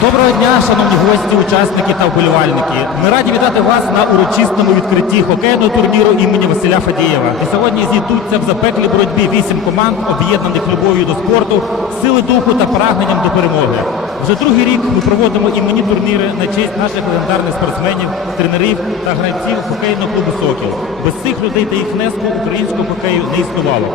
Доброго дня, шановні гості, учасники та вболівальники. Ми раді вітати вас на урочистому відкритті хокейного турніру імені Василя Фадієва. І сьогодні зійдуться в запеклій боротьбі вісім команд, об'єднаних любов'ю до спорту, сили духу та прагненням до перемоги. Вже другий рік ми проводимо іменні турніри на честь наших легендарних спортсменів, тренерів та гравців хокейного клубу Сокіл. Без цих людей та їх внеску українського хокею не існувало.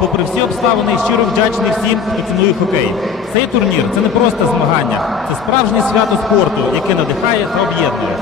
Попри всі обставини, щиро вдячний всім, хто цінує хокей. Цей турнір це не просто змагання, це справжнє свято спорту, яке надихає та об'єднує.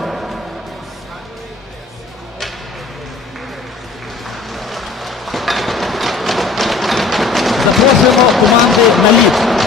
Запрошуємо команди на лід.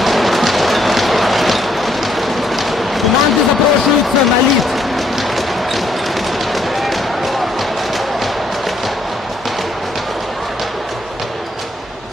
Команди запрошуються на лід.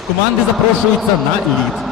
Команди запрошуються на лід.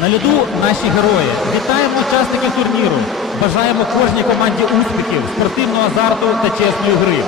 На льоду наші герої. Вітаємо учасників турніру. Бажаємо кожній команді успіхів, спортивного азарту та чесної гри.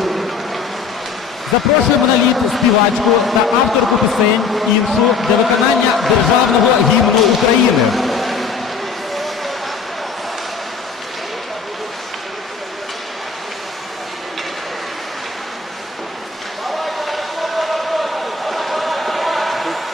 Запрошуємо на лід співачку та авторку пісень іншу для виконання державного гімну України.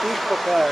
Тут пока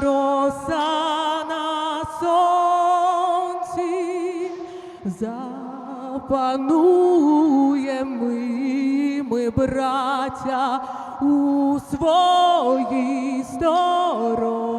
роса на сонці, запанує ми, ми, браття, у своїй сторонці,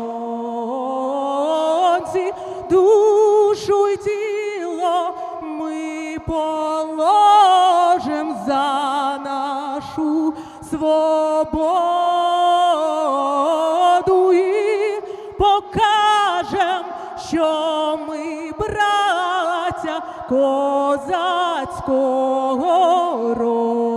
Oh.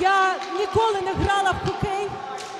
Я ніколи не грала в хокей,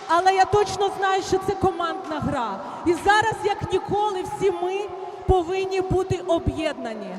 але я точно знаю, що це командна гра. І зараз, як ніколи, всі ми повинні бути об'єднані.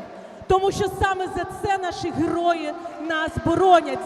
Тому що саме за це наші герої нас боронять.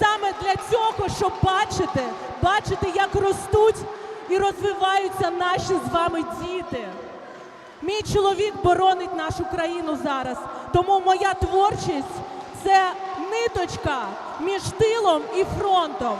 Саме для цього, щоб бачити, бачити, як ростуть і розвиваються наші з вами діти. Мій чоловік боронить нашу країну зараз. Тому моя творчість це ниточка між тилом і фронтом.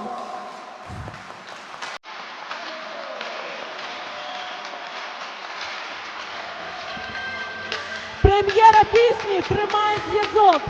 Прем'єра пісні Тримай зв'язок.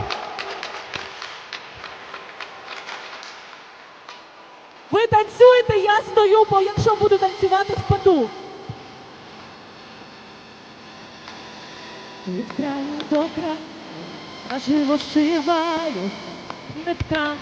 Ви танцюєте, я стою, бо якщо буду танцювати, впаду. Від краю до краю, Mas você vai enfrentar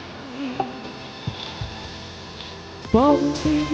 Povo me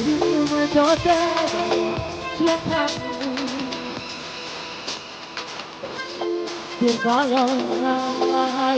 Ele não é dotado De atalho Que valor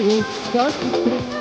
Eu só te prendo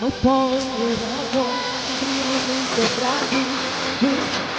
No povo Eu não vou Criar o meu braço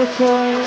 Непокоєна.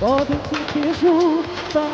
Буду тільки жу, та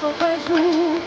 побежу.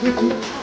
Це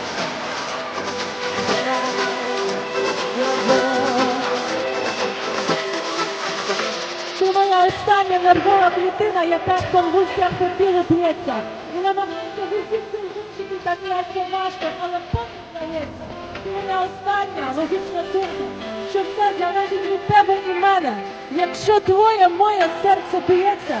нервова клітина, яка в конвульсіях хотіла б'ється. І намагається висіти жінки так як важко, але потім здається. Це моя остання логічна думка, що все залежить від тебе і мене. Якщо твоє моє серце б'ється,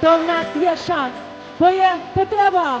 то в нас є шанс. Бо є потреба.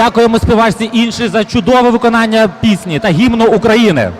Дякуємо співачці іншій за чудове виконання пісні та гімну України.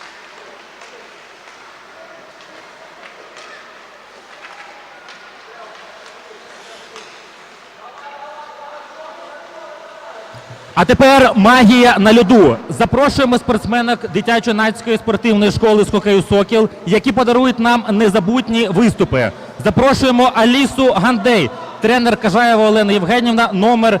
А тепер магія на льоду. Запрошуємо спортсменок дитячо-нацької спортивної школи з хокею Сокіл, які подарують нам незабутні виступи. Запрошуємо Алісу Гандей, тренер Кажаєва Олена Євгенівна, номер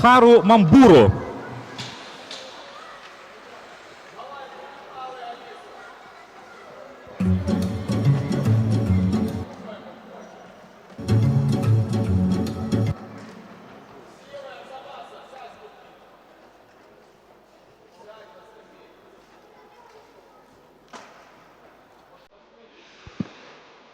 Хару Мамбуру.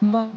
my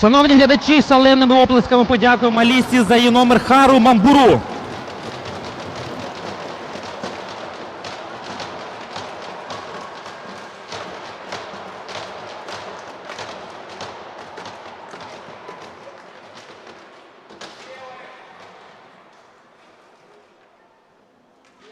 Шановні глядачі, шаленими оплесками подякуємо Алісі за її номер Хару Мамбуру.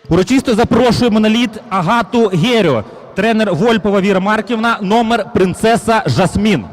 Урочисто запрошуємо на лід Агату Герю, тренер Вольпова Віра Марківна, номер принцеса Жасмін.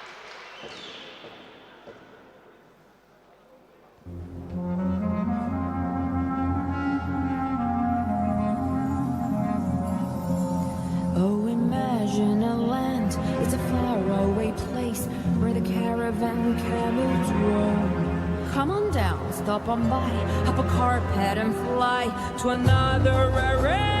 Come on down, stop on by, hop a carpet and fly to another Arabian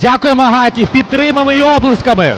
Дякуємо, Гаті, підтримами і оплесками.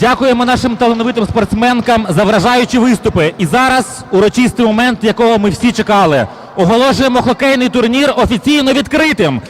Дякуємо нашим талановитим спортсменкам за вражаючі виступи. І зараз урочистий момент, якого ми всі чекали. Оголошуємо хокейний турнір офіційно відкритим.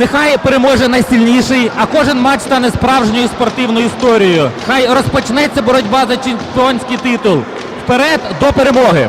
Нехай переможе найсильніший, а кожен матч стане справжньою спортивною історією. Хай розпочнеться боротьба за чемпіонський титул. Вперед до перемоги!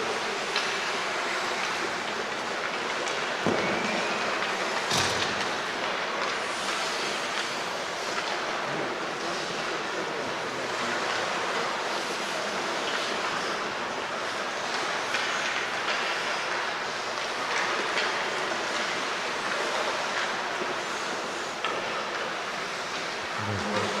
Amen.